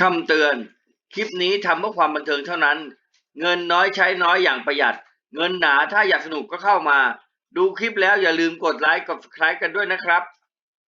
คำเตือน คลิปนี้ทำเพื่อความบันเทิงเท่านั้น เงินน้อยใช้น้อยอย่างประหยัด เงินหนาถ้าอยากสนุกก็เข้ามา ดูคลิปแล้วอย่าลืมกดไลค์กด subscribe กันด้วยนะครับ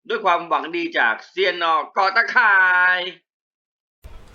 ด้วยความหวังดีจากเซียนนอกอตะข่าย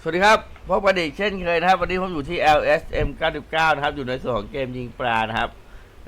สวัสดีครับพบกันอีกเช่นเคยนะครับ วันนี้ผมอยู่ที่ LSM 99 นะครับ อยู่ในส่วนของเกมยิงปลานะครับ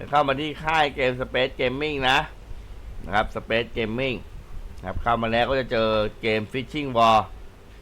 เข้ามาที่ค่ายเกม Space Gaming นะนะครับ Space Gaming ครับเข้ามาแล้วก็จะเจอเกม Fishing War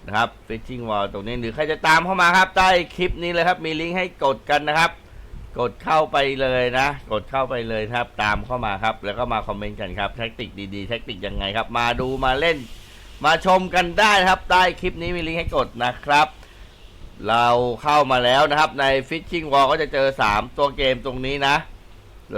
นะครับ Fishing War ตรงนี้หรือใครจะตามเข้ามาครับ ใต้คลิปนี้เลยครับ มีลิงก์ให้กดกันนะครับ กดเข้าไปเลยนะ กดเข้าไปเลยครับ ตามเข้ามาครับ แล้วก็มาคอมเมนต์กันครับแท็กติกดีๆแท็กติกยังไงครับ มาดูมาเล่น มาชมกันได้ครับ ใต้คลิปนี้มีลิงก์ให้กดนะครับ เราเข้ามาแล้วนะครับ ใน Fishing Wall ก็จะเจอ 3 ตัวเกมตรงนี้นะ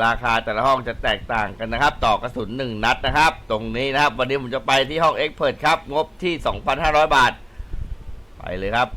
ราคาแต่ละห้องจะแตกต่างกันนะครับ ต่อกระสุน 1 นัดนะครับ ตรงนี้นะครับ วันนี้ผมจะไปที่ห้อง Expert ครับ งบที่ 2,500 บาท เลยครับ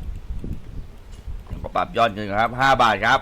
ก็ปรับยอดเงินครับ5บาทครับ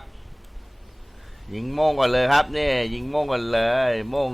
ยิงโม่งก่อนเลยครับนี่ยิงโม่งก่อนเลยโม่ง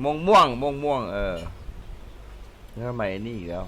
โม่งม่วงโม่งม่วง เออแล้วทำไมนี่อีกแล้ว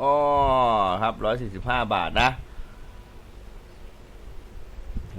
อ๋อครับร้อยสี่สิบห้าบาทนะ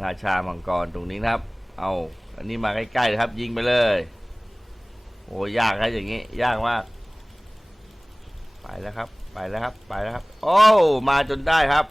ราชามังกรตรงนี้นะครับ เอาอันนี้มาใกล้ๆเลยครับ ยิงไปเลย โอ้ยากครับอย่างนี้ ยากมาก ไปแล้วครับ ไปแล้วครับ ไปแล้วครับ โอ้มาจนได้ครับ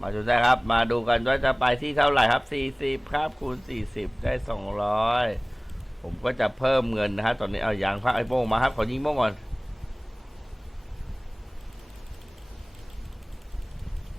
มาจนได้ครับ มาดูกันว่าจะไปที่เท่าไหร่ครับ40ครับคูณ40ได้200ผมก็จะเพิ่มเงินนะครับตอนนี้เอายางพักไอ้โม่งมาครับขอยิงโม่งก่อน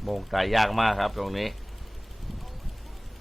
โมงตายยากมากครับตรงนี้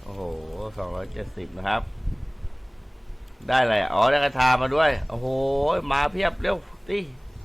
โอ้โห270นะครับ ได้อะไรอ๋อได้กระทามาด้วย โอ้โห มาเพียบเร็วตี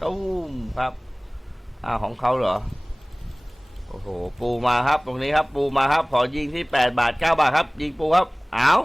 ตุ้มครับอ่าของเขาเหรอ โอ้โห ปูมาครับ ตรงนี้ครับ ปูมาครับ ขอยิงที่แปดบาทเก้าบาทครับ ยิงปูครับอ้าว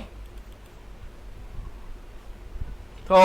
โธ่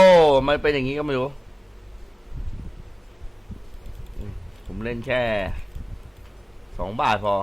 มันเป็นอย่างนี้ก็ไม่รู้ ผมเล่นแค่สองบาทพอ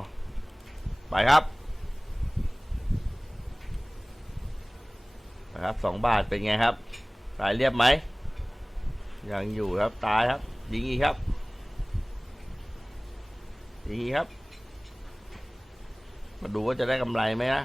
ไปครับไปครับสองบาทเป็นไงครับตายเรียบไหม ยังอยู่ครับตายครับยิงอีกครับยิงอีกครับ มาดูว่าจะได้กำไรไหมนะ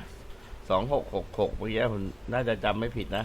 สองหกหกหกเมื่อกี้ผมน่าจะจำไม่ผิดนะ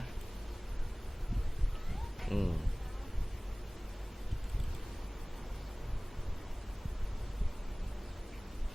อืม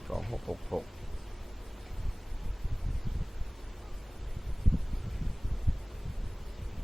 สองหกหกหก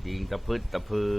ยิงตะพืดตะพือ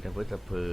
นะครับยิงตะพืดตะพือ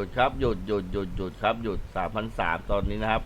ยุดครับหยุดหยุดหยุดหยุดครับหยุดสามพันสามตอนนี้นะครับ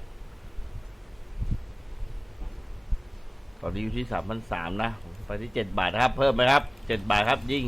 ตอนนี้อยู่ที่สามพันสามนะไปที่เจ็ดบาทนะครับ เพิ่มไหมครับเจ็ดบาทครับยิ่ง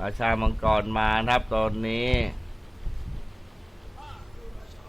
ราชามังกรมานะครับ ตอนนี้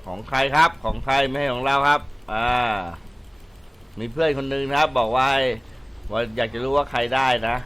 ของใครครับของใครไม่ใช่ของเราครับ อ่า มีเพื่อนคนนึงนะครับ บอกว่าว่าอยากจะรู้ว่าใครได้นะ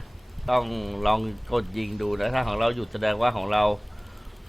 ต้องลองกดยิงดูนะ ถ้าของเราหยุดแสดงว่าของเรา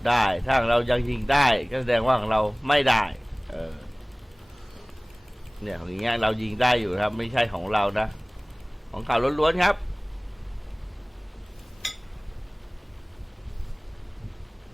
ได้ ถ้าของเรายังยิงได้ ก็แสดงว่าของเราไม่ได้ เออ เนี่ยอย่างเงี้ยเรายิงได้อยู่ครับ ไม่ใช่ของเรานะ ของเขาวล้วนๆครับ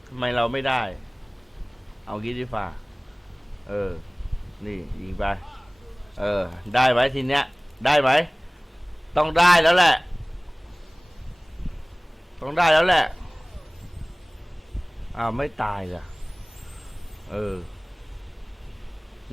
ทำไมเราไม่ได้ เอางี้ดีฝ่าเออ นี่ยิงไป เออ ได้ไหมทีเนี้ย ได้ไหม ต้องได้แล้วแหละ ต้องได้แล้วแหละ อ้าวไม่ตายจ้ะเออ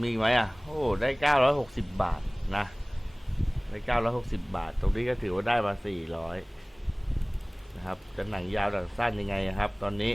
มีไหมอะ โอ้ ได้เก้าร้อยหกสิบบาทนะ ได้เก้าร้อยหกสิบบาท ตรงนี้ก็ถือว่าได้มาสี่ร้อยนะครับ จะหนังยาวหนังสั้นยังไงครับ ตอนนี้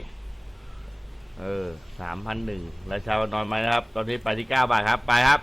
เออสามพันหนึ่งราชาวนอนไหมครับ ตอนนี้ไปที่เก้าบาทครับ ไปครับ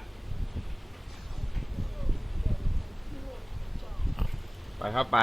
ไปครับไป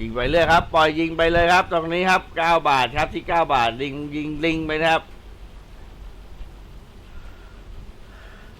ยิงไปเรื่อยครับ ปล่อยยิงไปเลยครับ ตรงนี้ครับเก้าบาทครับที่เก้าบาทลิงยิงลิงไปนะครับ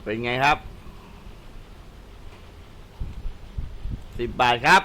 เป็นไงครับสิบบาทครับ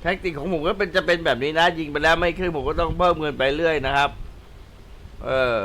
แท็กติกของผมก็เป็นจะเป็นแบบนี้นะ ยิงไปแล้วไม่ขึ้นผมก็ต้องเพิ่มเงินไปเรื่อยนะครับ เออ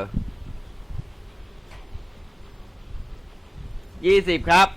ยี่สิบครับ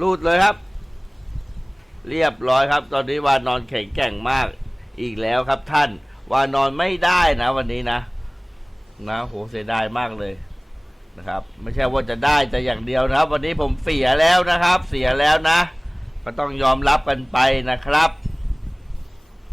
รูดเลยครับ เรียบร้อยครับ ตอนนี้วานอนแข็งแกร่งมากอีกแล้วครับท่าน วานอนไม่ได้นะวันนี้นะ นะโหเสียดายมากเลยนะครับ ไม่ใช่ว่าจะได้แต่อย่างเดียวนะครับ วันนี้ผมเสียแล้วนะครับ เสียแล้วนะ ก็ต้องยอมรับกันไปนะครับ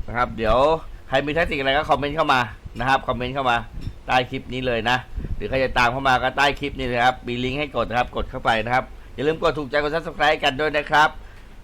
นะครับ เดี๋ยวใครมีแท็กติกอะไรก็คอมเมนต์เข้ามานะครับคอมเมนต์เข้ามาใต้คลิปนี้เลยนะหรือใครจะตามเข้ามาก็ใต้คลิปนี้เลยครับมีลิงก์ให้กดนะครับ กดเข้าไปนะครับอย่าลืมกดถูกใจกดซับสไครต์กันด้วยนะครับ